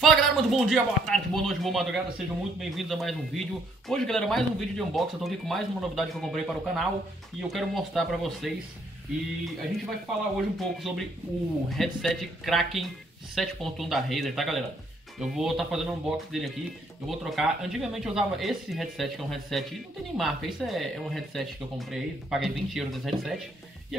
Fala galera, muito bom dia, boa tarde, boa noite, boa madrugada, sejam muito bem-vindos a mais um vídeo. Hoje galera, mais um vídeo de unboxing, eu tô aqui com mais uma novidade que eu comprei para o canal e eu quero mostrar para vocês. E a gente vai falar hoje um pouco sobre o headset Kraken 7.1 da Razer, tá galera? Eu vou estar tá fazendo um unboxing dele aqui, eu vou trocar. Antigamente eu usava esse headset, que é um headset, não tem nem marca, isso é, é um headset que eu comprei, paguei 20 euros nesse headset. E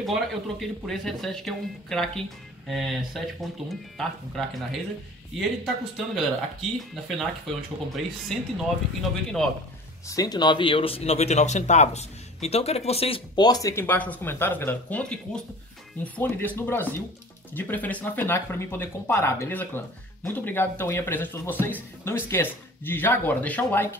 agora eu troquei ele por esse headset que é um Kraken é, 7.1, tá? Um Kraken da Razer. E ele tá custando, galera, aqui na FENAC, foi onde eu comprei, R$ 109,99. 109 euros e 99 centavos. Então eu quero que vocês postem aqui embaixo nos comentários, galera, quanto que custa um fone desse no Brasil, de preferência na FENAC, para mim poder comparar, beleza, clã? Muito obrigado então aí a presença de todos vocês. Não esqueça de já agora deixar o like,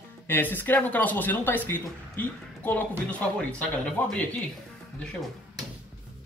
é, se inscreve no canal se você não está inscrito e coloca o vídeo nos favoritos, tá, galera? Eu vou abrir aqui, deixa eu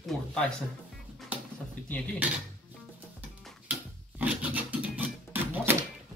cortar essa, essa fitinha aqui.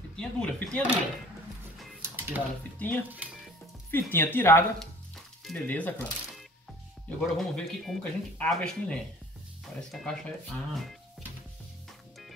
Fitinha dura, fitinha dura. Tirada a fitinha. Fitinha tirada. Beleza, claro. E agora vamos ver aqui como que a gente abre esse neném. Parece que a caixa é... Ah.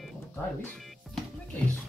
É o contrário isso? Como é que é isso?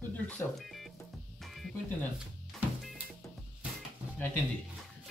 Meu Deus do céu. Não tô entendendo. Já entendi.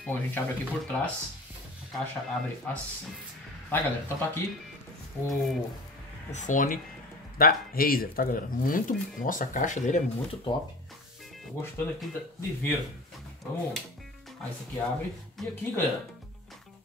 Bom, a gente abre aqui por trás. A caixa abre assim. Tá, galera? Então tá aqui o, o fone da Razer, tá galera? Muito, nossa, a caixa dele é muito top. Tô gostando aqui de ver. Vamos, aí esse aqui abre e aqui, galera,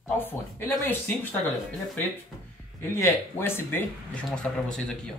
tá o fone. Ele é meio simples, tá galera? Ele é preto. Ele é USB, deixa eu mostrar pra vocês aqui, ó.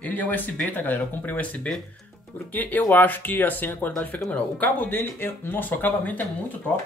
Ele é USB, tá galera? Eu comprei USB porque eu acho que assim a qualidade fica melhor. O cabo dele, é, nossa, o acabamento é muito top.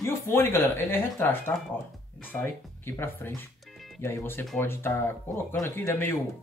E o fone, galera, ele é retrátil, tá? Ó, ele sai aqui pra frente. E aí você pode estar tá colocando aqui, ele é meio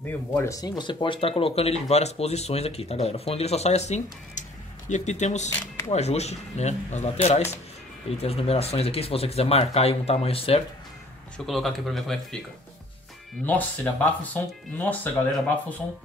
meio mole assim, você pode estar tá colocando ele em várias posições aqui, tá galera? O fone dele só sai assim. E aqui temos o ajuste, né, nas laterais. Ele tem as numerações aqui, se você quiser marcar em um tamanho certo. Deixa eu colocar aqui pra ver como é que fica. Nossa, ele abafa o som. Nossa, galera, abafa o som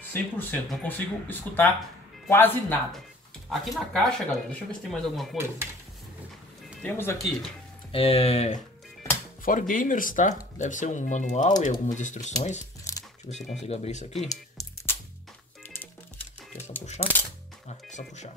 100%. Não consigo escutar quase nada. Aqui na caixa, galera, deixa eu ver se tem mais alguma coisa. Temos aqui é, For Gamers, tá? Deve ser um manual e algumas instruções. Deixa eu ver se eu consigo abrir isso aqui. Aqui é só puxar. Ah, é só puxar.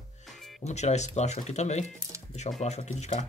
Vamos tirar esse plástico aqui também. Deixar o plástico aqui de cá.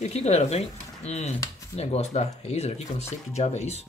E aqui, galera, vem um negócio da Razer aqui, que eu não sei que diabo é isso.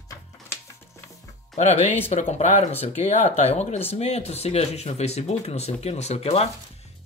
Parabéns para comprar, não sei o que. Ah, tá, é um agradecimento. Siga a gente no Facebook, não sei o que, não sei o que lá.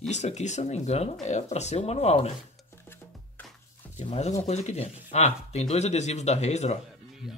Isso aqui, se eu não me engano, é para ser o manual, né? Tem mais alguma coisa aqui dentro. Ah, tem dois adesivos da Razer, ó.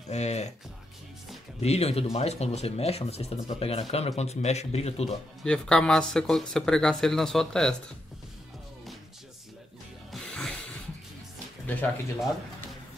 É, brilham e tudo mais quando você mexe. Não sei se tá dando pra pegar na câmera. Quando você mexe, brilha tudo, ó. Ia ficar massa se você pregasse ele na sua testa. Vou deixar aqui de lado.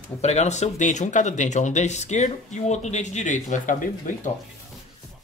Vou pregar no seu dente, um cada dente, ó. Um dente esquerdo e o outro dente direito. Vai ficar bem, bem top.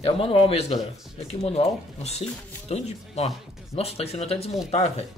É o manual mesmo, galera. E aqui o manual, não sei, tanto de... Ó, nossa, tá ensinando até a desmontar, velho.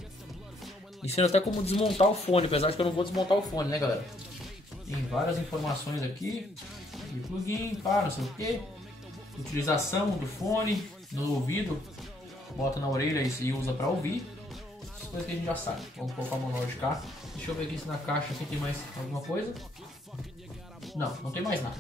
Ensina até como desmontar o fone, apesar de que eu não vou desmontar o fone, né, galera? Tem várias informações aqui de plugin, para, não sei o que. Utilização do fone no ouvido, bota na orelha e usa para ouvir. Essas coisas que a gente já sabe. Vamos colocar o manual de cá. Deixa eu ver aqui se na caixa tem mais alguma coisa. Não, não tem mais nada.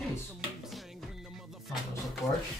É isso. Ah, o suporte.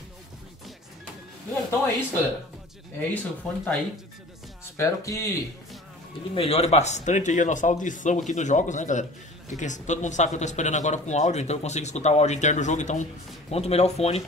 então é isso, galera. É isso, o fone tá aí. Espero que ele melhore bastante aí a nossa audição aqui nos jogos, né, galera? Porque todo mundo sabe que eu tô esperando agora com áudio, então eu consigo escutar o áudio interno do jogo. Então, quanto melhor o fone,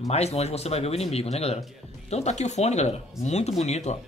mais longe você vai ver o inimigo, né, galera? Então tá aqui o fone, galera. Muito bonito, ó.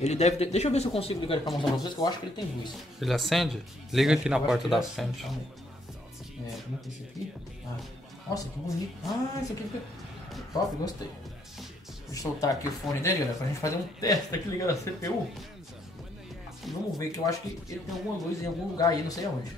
Ele deve ter... Deixa eu ver se eu consigo ligar ele pra mostrar pra vocês, que eu acho que ele tem luz. Ele acende? Liga aqui na porta da frente. É, como é que é esse aqui? Ah, nossa, que bonito. Ah, esse aqui fica top, gostei. Deixa eu soltar aqui o fone dele, galera, pra gente fazer um teste aqui ligando a CPU. Vamos ver que eu acho que ele tem alguma luz em algum lugar aí, não sei aonde.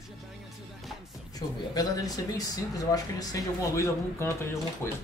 Deixa eu ver. Apesar dele ser bem simples, eu acho que ele acende alguma luz em algum canto aí, alguma coisa.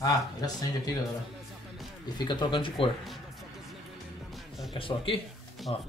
Ah, ele acende aqui, galera. E fica trocando de cor. Quer só aqui? Ó.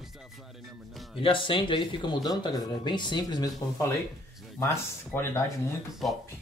Ele acende aí, fica mudando, tá, galera? É bem simples mesmo, como eu falei. Mas qualidade muito top.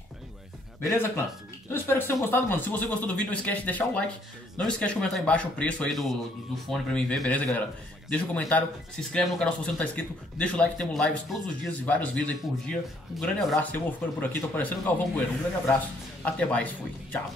Beleza, clã? Eu espero que vocês tenham gostado, mano. Se você gostou do vídeo, não esquece de deixar o like. Não esquece de comentar embaixo o preço aí do, do fone pra mim ver, beleza, galera? deixa um comentário, se inscreve no canal se você não tá inscrito, deixa o like, temos lives todos os dias e vários vídeos aí por dia. Um grande abraço, eu vou ficando por aqui, tô parecendo o Galvão Bueno. Um grande abraço, até mais, fui, tchau.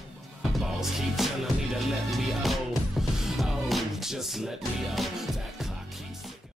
Oh, just let me oh.